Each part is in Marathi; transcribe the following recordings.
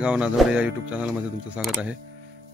गाव नाजवडे या युट्यूब चॅनलमध्ये तुमचं स्वागत आहे.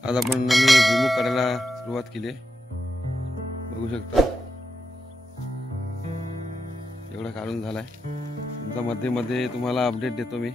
आज आपण आम्ही भुईमुग काढायला सुरुवात केली. आहे बघू शकता. एवढा काढून झालाय. तुमचा मध्ये मध्ये तुम्हाला अपडेट देतो मी.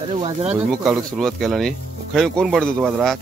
अरे भुईमुग काढून सुरुवात केला नाही खै कोण पडतो तो बाजारात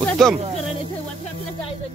उत्तम.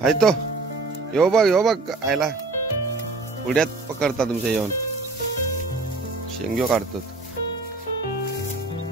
आहे तो. यो बघ यो बघ आयला. उड्यात पकडता तुमच्या येऊन. शेंग्यो काढतात.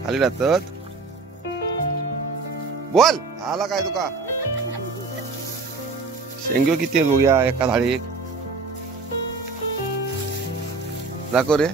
खाली राहतात. बोल आला काय तुका? शेंग्यो किती आहेत बघूया एका झाडी दाखव रे.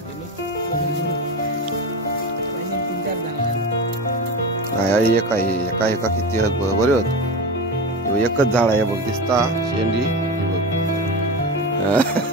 नाही एका एक आहे एका एका किती आहेत? बरे होत एकच झाड आहे बघ दिसता. शेंडी बघ.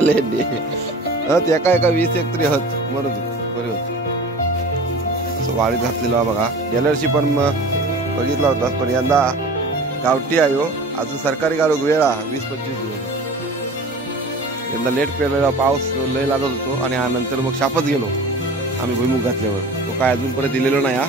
लेंडी. हत एका एका वीस एक तरी हत बरोबर. बरे होत वाळीत घातलेला बघा. गेल्या वर्षी पण बघितला होता पण यंदा गावठी आहे हो. अजून सरकारी गाडू वेळा वीस पंचवीस दिवस. यंदा लेट पेरलेला पाऊस लय लागत होतो आणि नंतर मग शापच गेलो. आम्ही भुईमुग घातल्यावर. तो काय अजूनपर्यंत दिलेलो नाही हा.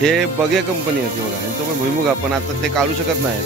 हे बगे कंपनी आहे बघा. यांचं पण भुईमुग आहे, पण आता ते काढू शकत नाही.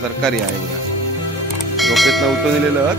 सरकारी आहे बघा. डोक्यात उठून दिलेलं.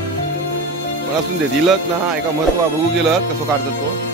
पण असून दे दिलं ना एका महत्त्व बघू गेलं कसं काढतात तो.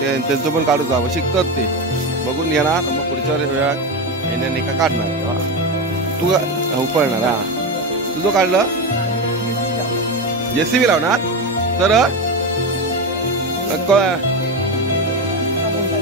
ते त्यांचं पण काढूच जावं. शिकतात ते. बघून घेणार मग पुढच्या वेळा येण्याने का काढणार. तू उपळणार हा. तुझं काढलं? जेसीबी लावणार? तर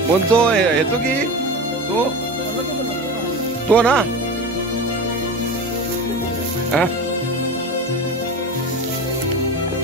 कोणतो? येतो की? तो? तो ना? हा?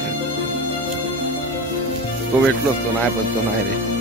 तो भेटलो असतो नाही पण तो नाही रे.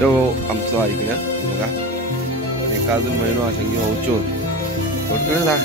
तो आमचं इकडे बघा. एक अजून महिनो असेल होत जा.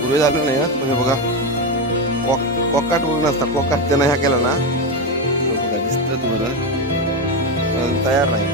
पूर्वी झालं नाही हं. म्हणजे बघा. कोक- कोकाट वरून असता कोकाट त्यानं ह्या केला ना. बघा दिसतं तुम्हाला तयार नाही.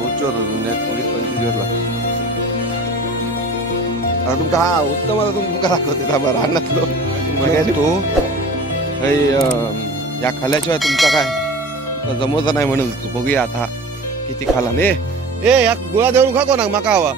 होत म्हणजे पोलीस पंचवीस दिवस लागतात. आता तुमका हा उत्तम आता तुमका दाखवते रानातलो म्हणजे तो या खाल्याशिवाय तुमचा काय? जमवता नाही म्हणून तू बघूया आता. किती खाला ने? ए या गुळा देऊन खा कोणा माका हवा.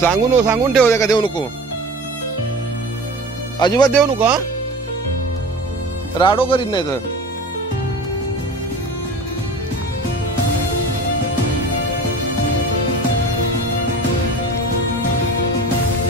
सांगून सांगून ठेव दे का देऊ नको. अजिबात देऊ नको हा? राडो करीत नाही तर.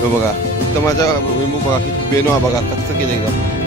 बघा बघा माझ्या भुईमुख बघा किती बेनो हा बघा कच्च केलं एकदम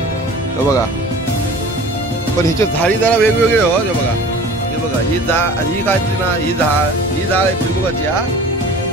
हे बघा पण हिचे झाडी जरा वेगवेगळे हो हे बघा हे बघा ही झाड ही काय तरी ना ही झाड ही झाड आहे भुईमुगाची हा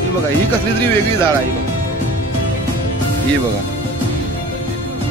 ही बघा ही कसली तरी वेगळी झाड आहे ही बघा ही बघा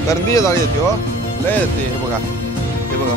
करंदी झाडी येते हो लय येते हे बघा हे बघा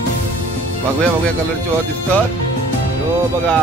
बघूया बघूया कलरचे हो दिसतात हो बघा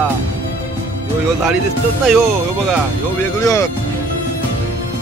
यो यो झाडी दिसतात ना यो हो बघा यो वेगळी होत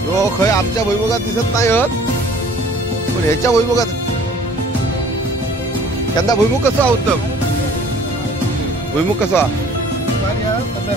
यो खय आमच्या भुईमुगात दिसत नाही होत पण ह्याच्या भुईमुगात त्यांना भुईमुग कसा उत्तम? भुईमुग कसा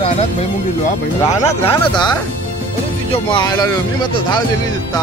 रानात भैमुग दिलो हा भैमुग रानात रानात हा? अरे तुझ्या मायला मी मग झाड वेगळी दिसता.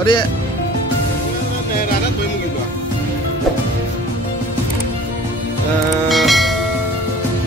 अरे रानात भुईमुग गेलो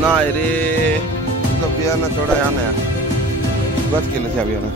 नाही रे तुझं बियाणं थोडा या नाही बस केलं त्या बियाणं.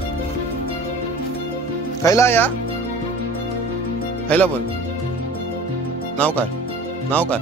खायला या? खायला पण नाव काय नाव काय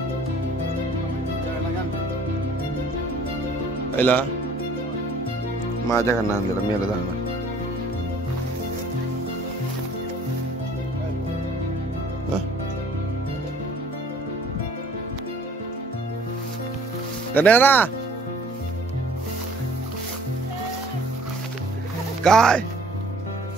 खायला माझ्याकडनं आणलेलं मेलं जाणार ना काय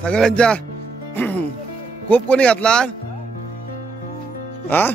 सगळ्यांच्या खूप कोणी घातला हा?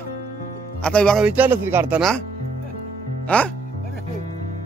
आता बघा विचारलं तरी काढताना. हा?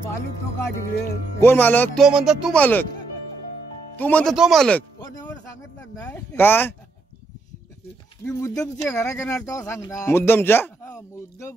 मालूक तो का तिकडे? कोण मालक? तो म्हणतात तू मालक. तू म्हणतो तो मालक. फोनवर सांगितलं नाही. काय? मी मुद्दमच्या घरा घेणार तेव्हा सांगणार. मुद्दमच्या? हा, मुद्दम.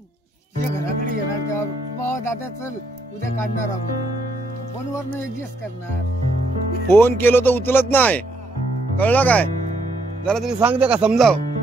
तुझ्या घराकडे घेणार तेव्हा. बाबा दादा चल. उद्या काढणार आपण. फोनवर ऍडजस्ट करणार. फोन केलो तर उचलत नाही. कळलं काय? जरा तरी सांगते का? समजाव.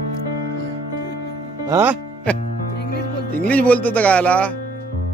हा? इंग्लिश बोलतो तर बोलतो तर गायला.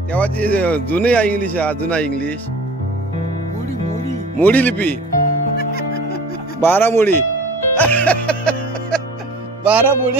तेव्हाची जुने इंग्लिश हा जुना इंग्लिश मोडी लिपी. बारा मोडी. बारा मोडी.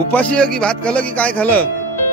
उपाशी आहे की भात खालं की काय खालं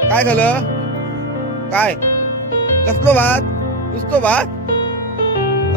काय खालं काय? कसलो भात? नुसतो भात?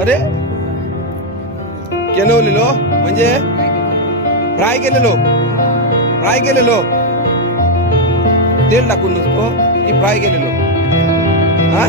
अरे! केनवलेलो म्हणजे? फ्राय केलेलो. फ्राय केलेलो. तेल टाकून नुसतो की फ्राय केलेलो. हा?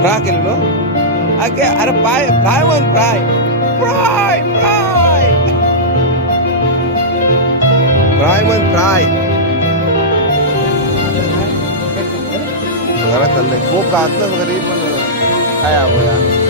फ्राय केलेलो? अगे अरे पाय फ्राय म्हण फ्राय. Fry fry. फ्राय म्हण फ्राय. घरात चाललंय खूप असतं घरी पण काय आवडा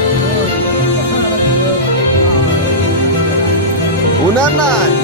होणार नाही.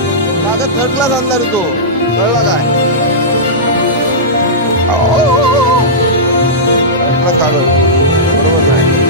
माझा थर्ड क्लास आणणार तो. कळला काय? थर्ड कागद बरोबर नाही.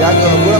या गुळा